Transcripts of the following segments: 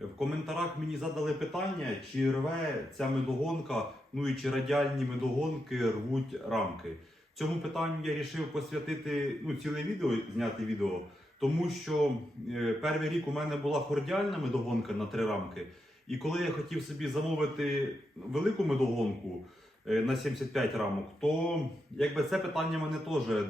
В коментарях мені задали питання, чи рве ця медогонка, ну і чи радіальні медогонки рвуть рамки. Цьому питанню я вирішив посвятити ну, ціле відео, зняти відео, тому що е, перший рік у мене була хордіальна медогонка на три рамки. І коли я хотів собі замовити велику медогонку е, на 75 рамок, то якби це питання мене теж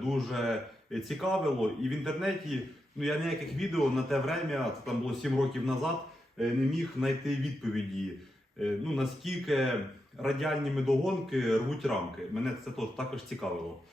дуже цікавило. І в інтернеті ну я ніяких відео на те время, це там було 7 років назад, не міг знайти відповіді. е, Ну наскільки радіальні медогонки рвуть рамки. Мене це також цікавило.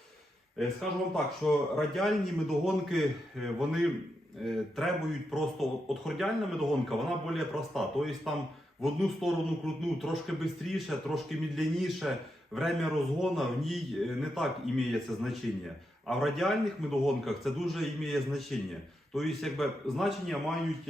Е, Скажу вам так, що радіальні медогонки е, вони е, требують просто от хордіальна медогонка, вона більш проста. Тобто там в одну сторону крутну трошки швидше, трошки медленніше. Время розгона в ній е, не так імеє це значення. А в радіальних медогонках це дуже імеє значення. Тобто, якби значення мають.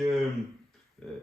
Е,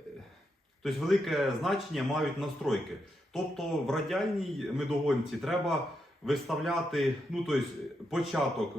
Тобто велике значення мають настройки. Тобто в радіальній медогонці треба виставляти ну, тобто, початок,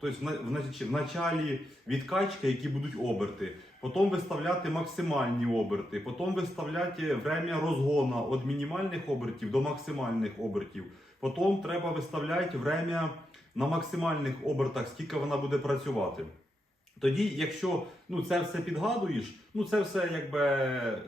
тобто в началі відкачки, які будуть оберти, потім виставляти максимальні оберти, потім виставляти время розгона від мінімальних обертів до максимальних обертів. Потім треба виставляти время на максимальних обертах, скільки вона буде працювати. Тоді, якщо ну, це все підгадуєш, ну це все якби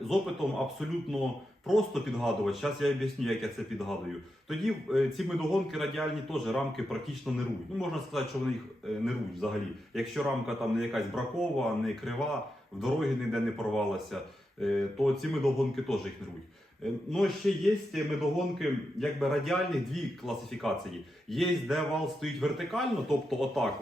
з опитом абсолютно просто підгадувати. Зараз я об'ясню, як я це підгадую. Тоді е, ці медогонки радіальні теж рамки практично не рвуть. Ну можна сказати, що вони їх е, не рвуть взагалі. Якщо рамка там не якась бракова, не крива, в дороги ніде не порвалася, е, то ці медогонки теж їх не рвуть. Е, Ну, ще є медогонки, якби радіальних дві класифікації. Є, де вал стоїть вертикально, тобто отак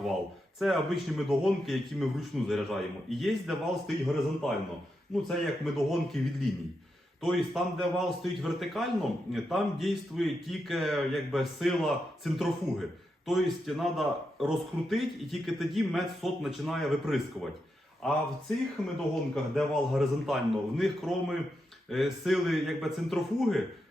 вал. Це обичні медогонки, які ми вручну заряджаємо. І є, де вал стоїть горизонтально. Ну, це як медогонки від ліній. Тобто там, де вал стоїть вертикально, там дійствує тільки якби, сила центрофуги. Тобто треба розкрутити і тільки тоді мед сот починає виприскувати. А в цих медогонках, де вал горизонтально, в них кроме е, сили якби, центрофуги,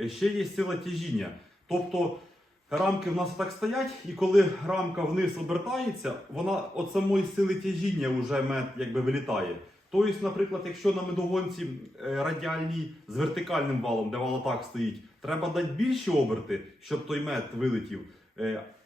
е, ще є сила тяжіння. Тобто рамки в нас так стоять, і коли рамка вниз обертається, вона від самої сили тяжіння вже мед якби вилітає. Тобто, наприклад, якщо на медогонці е, радіальній з вертикальним валом, де вал отак стоїть, треба дати більші оберти, щоб той мед вилетів.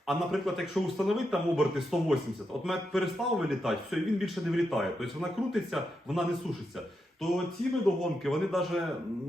А наприклад, якщо установити там оберти 180, от мед перестав вилітати, все, і він більше не вилітає. Тобто вона крутиться, вона не сушиться. То ці медогонки, вони навіть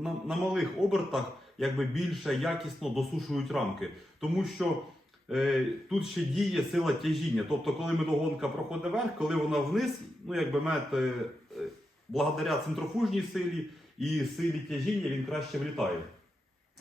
на, на малих обертах якби більше якісно досушують рамки. Тому що е, тут ще діє сила тяжіння. Тобто, коли медогонка проходить вверх, коли вона вниз, ну якби мед е, е, благодаря центрофужній силі і силі тяжіння він краще влітає.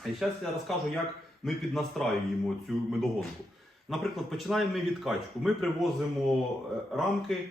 І зараз я розкажу, як ми піднастраюємо цю медогонку. Наприклад, починаємо ми відкачку. Ми привозимо е, рамки,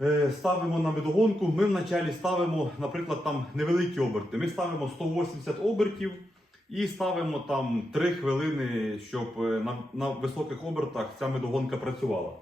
е, ставимо на медогонку. Ми вначалі ставимо, наприклад, там невеликі оберти. Ми ставимо 180 обертів і ставимо там 3 хвилини, щоб е, на, на високих обертах ця медогонка працювала.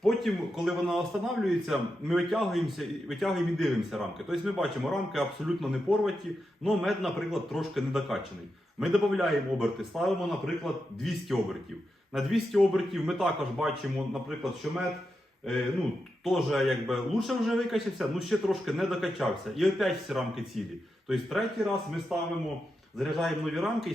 Потім, коли вона встановлюється, ми витягуємося витягуємо і дивимося рамки. Тобто ми бачимо, рамки абсолютно не порваті, але мед, наприклад, трошки недокачаний. Ми додаємо оберти, ставимо, наприклад, 200 обертів. На 200 обертів ми також бачимо, наприклад, що мед е, ну, теж якби лучше вже викачався, ну ще трошки не докачався. І опять всі рамки цілі. Тобто третій раз ми ставимо, заряджаємо нові рамки і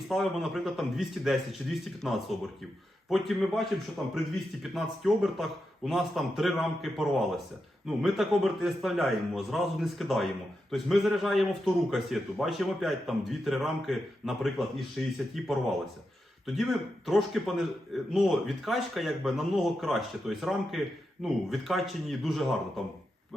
ставимо, наприклад, там 210 чи 215 обертів. Потім ми бачимо, що там при 215 обертах у нас там три рамки порвалися. Ну, ми так оберти оставляємо, зразу не скидаємо. Тобто ми заряджаємо втору касету, бачимо опять там 2-3 рамки, наприклад, із 60 порвалися. Тоді ми трошки пониж... ну, відкачка якби намного краще. Тобто рамки ну, відкачені дуже гарно. Там,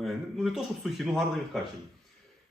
е, ну не то, щоб сухі, ну гарно відкачені.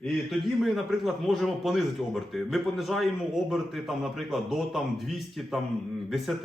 І тоді ми, наприклад, можемо понизити оберти. Ми понижаємо оберти, там, наприклад, до там, 200 там, 10.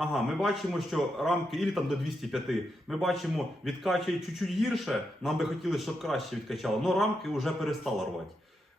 Ага, ми бачимо, що рамки, і там до 205, ми бачимо, відкачує чуть-чуть гірше, нам би хотілося, щоб краще відкачало, але рамки вже перестало рвати.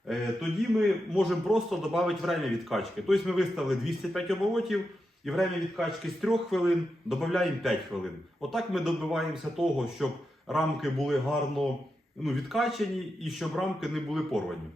Е, тоді ми можемо просто додати время відкачки. Тобто ми виставили 205 оборотів, і время відкачки з 3 хвилин додаємо 5 хвилин. Отак ми добиваємося того, щоб рамки були гарно ну, відкачені і щоб рамки не були порвані.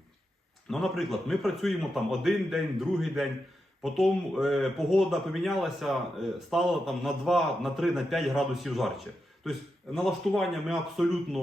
Ну, наприклад, ми працюємо там один день, другий день. Потім е, погода помінялася, е, стало там на 2, на 3, на 5 градусів жарче. Тобто налаштування ми абсолютно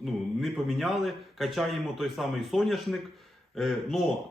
ну, не поміняли, качаємо той самий соняшник, е,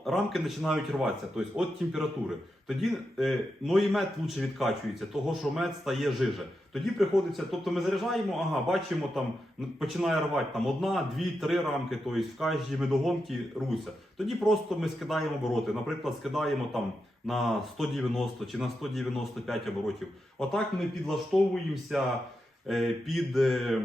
рамки починають рватися, тобто від температури. Тоді е, ну і мед лучше відкачується, того що мед стає жиже. Тоді приходиться, тобто ми заряджаємо, ага, бачимо там, починає рвати там одна, дві, три рамки, тобто в кожній медогонці рвуться. Тоді просто ми скидаємо обороти. Наприклад, скидаємо там на 190 чи на 195 оборотів. Отак ми підлаштовуємося е, під, е,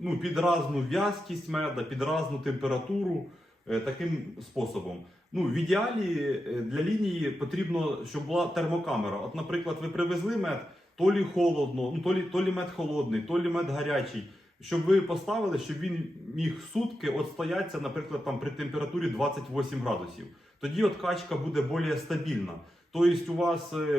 ну, під разну в'язкість меда, під разну температуру е, таким способом. Ну, в ідеалі е, для лінії потрібно, щоб була термокамера. От, наприклад, ви привезли мед, то лі холодно, ну, то лі, то лі мед холодний, то лі мед гарячий. Щоб ви поставили, щоб він міг сутки отстоятися, наприклад, там при температурі 28 градусів. Тоді от качка буде більш стабільна. Тобто, у вас е,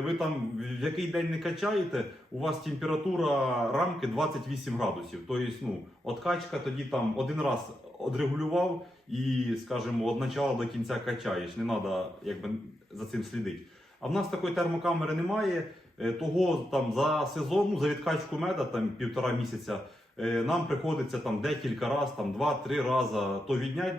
ви там в який день не качаєте, у вас температура рамки 28 градусів. Тобто, ну, от качка тоді там один раз одрегулював і, скажімо, від початку до кінця качаєш. Не треба якби, за цим слідити. А в нас такої термокамери немає. Е, Того там за сезон, ну, за відкачку меда, там півтора місяця, е, нам приходиться там декілька разів, там два-три рази то віднять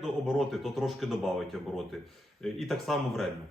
до обороти, то трошки додати обороти. Е, І так само время.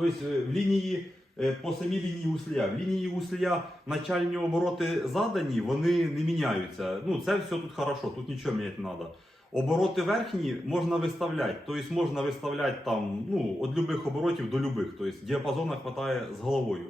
Тобто в лінії е, по самій лінії гуслія. В лінії гуслія начальні обороти задані, вони не міняються. Ну, це все тут хорошо, тут нічого міняти не треба. Обороти верхні можна виставляти. Тобто можна виставляти там ну, від любих оборотів до любих. Тобто діапазона хватає з головою.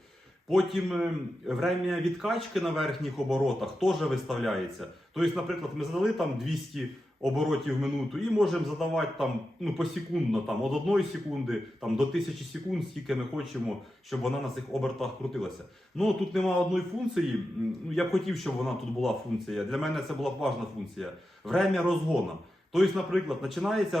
Потім е, время відкачки на верхніх оборотах теж виставляється. Тобто, наприклад, ми задали там 200 оборотів в минуту і можемо задавати там ну, посекундно, там, від 1 секунди там, до 1000 секунд, скільки ми хочемо, щоб вона на цих обертах крутилася. Ну тут немає одної функції. Ну, я б хотів, щоб вона тут була функція. Для мене це була б важна функція. Время розгону. Тобто, наприклад, починається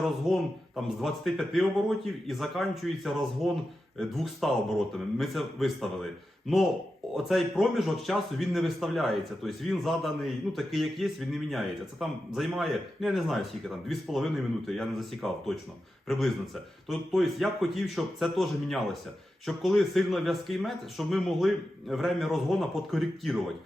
розгон там, з 25 оборотів і закінчується розгон 200 оборотами. Ми це виставили. Но оцей проміжок часу він не виставляється. Тобто він заданий, ну такий як є, він не міняється. Це там займає, ну я не знаю скільки там, 2,5 минути, я не засікав точно, приблизно це. То- Тобто я б хотів, щоб це теж мінялося. Щоб коли сильно в'язкий мед, щоб ми могли время розгону подкоректувати.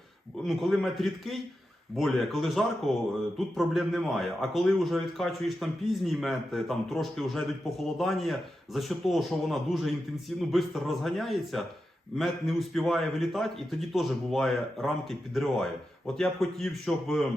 Ну, коли мед рідкий, Более, коли жарко, е, тут проблем немає. А коли вже відкачуєш там пізній мед, е, там трошки вже йдуть похолодання, за що того, що вона дуже інтенсивно, швидко розганяється, мед не успіває вилітати, і тоді теж буває рамки підриває. От я б хотів, щоб е,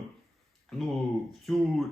ну, цю,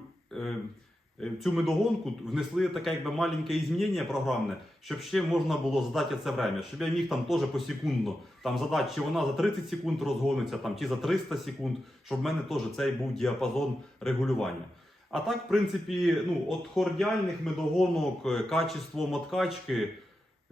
цю медогонку внесли таке якби маленьке змінення програмне, щоб ще можна було задати це время, щоб я міг там теж посекундно там задати, чи вона за 30 секунд розгониться, там, чи за 300 секунд, щоб в мене теж цей був діапазон регулювання. А так, в принципі, ну, от хордіальних медогонок, е, качеством откачки,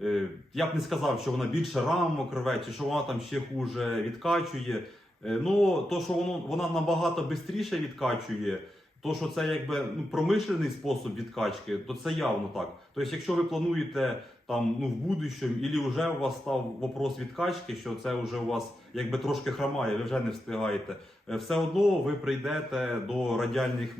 е, я б не сказав, що вона більше рамок рве, чи що вона там ще хуже відкачує. Е, Ну, то, що воно, вона набагато швидше відкачує, то, що це якби ну, промишлений спосіб відкачки, то це явно так. Тобто, якщо ви плануєте там ну в будущому, і вже у вас став вопрос відкачки, що це вже у вас якби трошки хромає, ви вже не встигаєте. е, Все одно ви прийдете до радіальних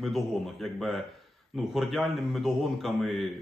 медогонок, якби ну, хордіальними медогонками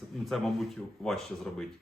це, ну, це, мабуть, важче зробити.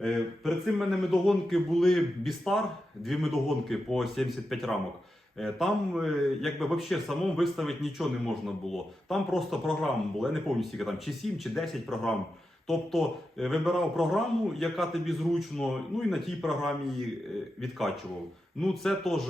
Е, Перед цим в мене медогонки були Бістар, дві медогонки по 75 рамок. Е, Там, е, якби взагалі самому виставити нічого не можна було. Там просто програма була, я не пам'ятаю скільки там, чи 7, чи 10 програм. Тобто е, вибирав програму, яка тобі зручно, ну і на тій програмі відкачував. Ну це теж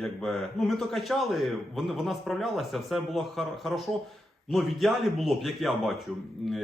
якби. Ну ми то качали, вона, справлялася, все було хорошо. Ну, в ідеалі було б, як я бачу,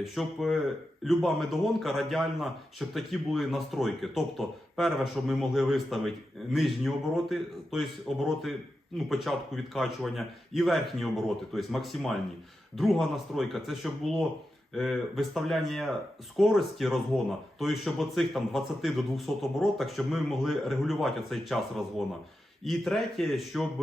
щоб е, люба медогонка радіальна, щоб такі були настройки. Тобто, перше, щоб ми могли виставити нижні обороти, тобто обороти ну, початку відкачування, і верхні обороти, тобто максимальні. Друга настройка це щоб було е, виставляння скорості розгону, тобто, щоб оцих там 20 до 200 оборотах, щоб ми могли регулювати цей час розгону. І третє, щоб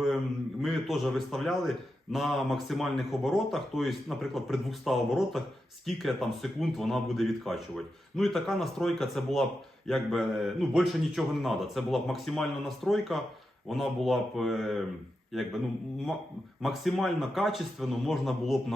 ем, ми теж виставляли на максимальних оборотах, тобто, наприклад, при 200 оборотах, скільки там секунд вона буде відкачувати. Ну і така настройка це була б якби ну більше нічого не треба. Це була б максимальна настройка, вона була б е, якби ну максимально качественно можна було б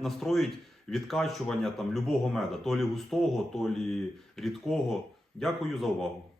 настроїти відкачування там любого меда, то лі густого, то лі рідкого. Дякую за увагу.